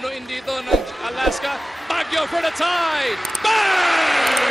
pupunuin dito ng Alaska. Baguio for the tie! Bang!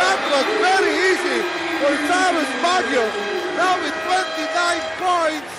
That was very easy for Cyrus Baguio. Now with 29 points.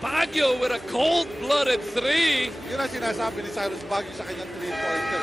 Baguio with a cold-blooded three. Yun ang sinasabi ni Cyrus Baguio sa kanyang 3-pointer.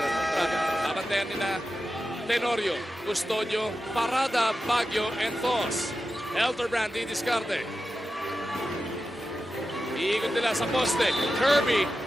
Babantayan nila Tenorio, Custodio, Parada, Baguio, and Thoss. Elderbrand, di diskarte. Iikot nila sa poste. Kerby,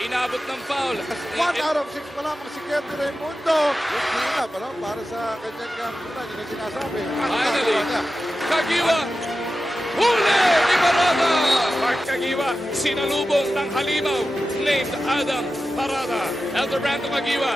inabot ng foul. One out of six pa lamang si Kevin Raymundo. Yung cleanup, ano, para sa kanyang kampunan, yun ang sinasabi. At Finally. Caguioa, huli ni Parada. Mark Caguioa, sinalubong ng halimaw named Adam Parada. Elderbrand ng Caguioa.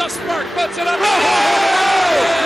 The spark puts it up. Oh, oh,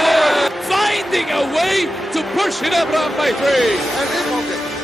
oh, Finding a way to push it up by three.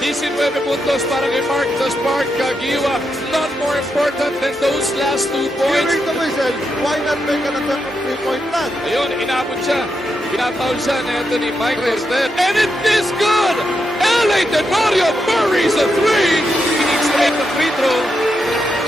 And it's okay. 19 puntos para kay Mark the Spark Caguioa. Not more important than those last two points. During the whistle, why not make an attempt at three-point land? Ayun, inabot siya. Pinapaul siya ni Anthony Michaels then. And it is good! LA Tenorio buries the three. Phoenix straight the free throw.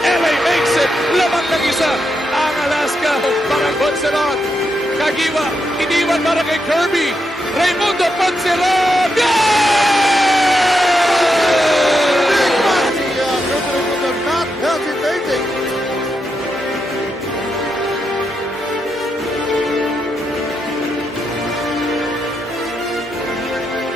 LA makes it. Lamang ng isa. Ang Alaska. Parang Bonserot. Caguioa. Iniwan para kay Kerby. Raymundo Bonserot.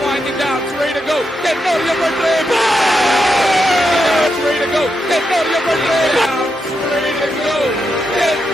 Winding down, ready to go. Tenorio for three. Bang! It's ready to go. Tenorio for three. It's ready to go. Three.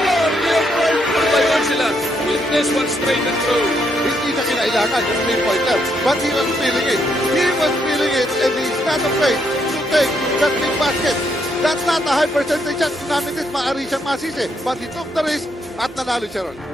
Ayun sila. With this one straight and through. Hindi na kinailangan yung three-pointer. But he was feeling it. He was feeling it and he's not afraid to take that big basket. That's not a high percentage chance. Ginamit it, maaari siyang. But he took the risk at nanalo siya ron.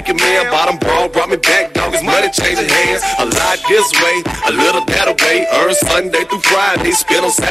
Taking man, bottom brawl, brought me back, dog. His money changing hands. A lot this way, a little that way. Earn Sunday through Friday, spend on Saturday.